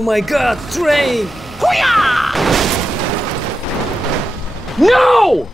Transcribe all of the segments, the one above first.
Oh my god, train! No!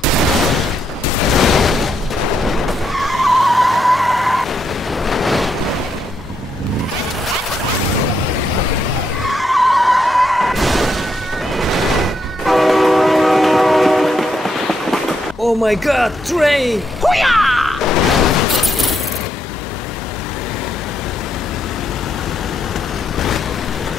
Oh my god, train!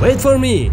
Wait for me!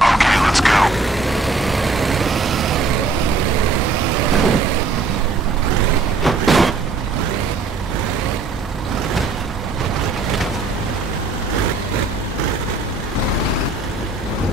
Okay, let's go.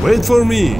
Wait for me!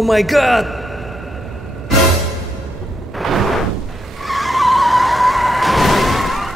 Oh my god!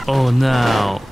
Oh no.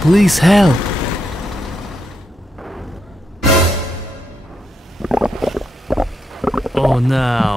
Please help. Oh no.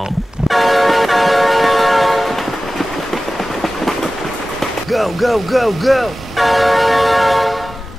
Go, go, go, go!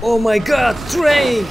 Oh my god, train!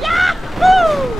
yahoo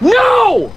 No!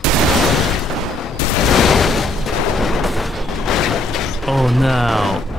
Oh no.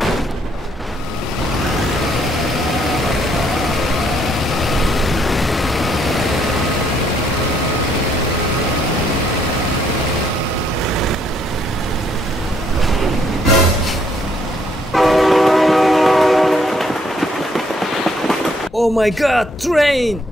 Oh my god, train!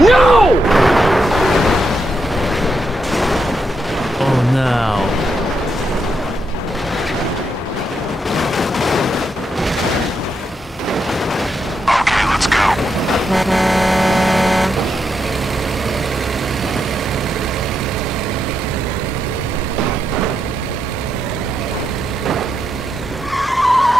No!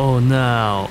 Oh no.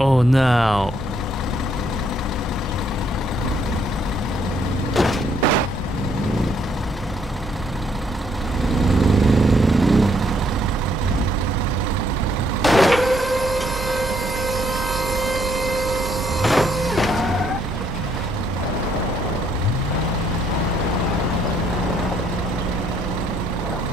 Oh no.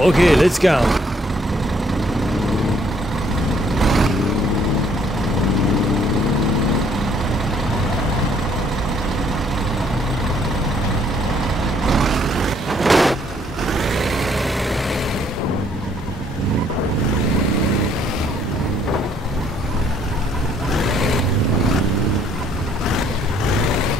Okay, let's go.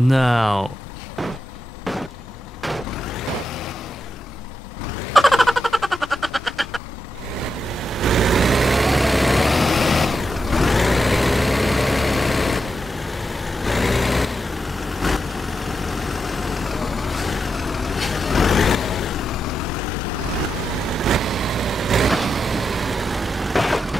Oh, no.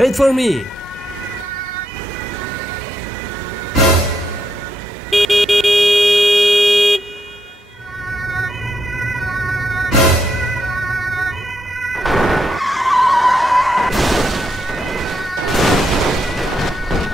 Wait for me.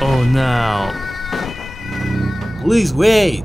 Oh no. Please wait.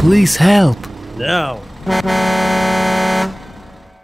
Please help. Now. Bye-bye.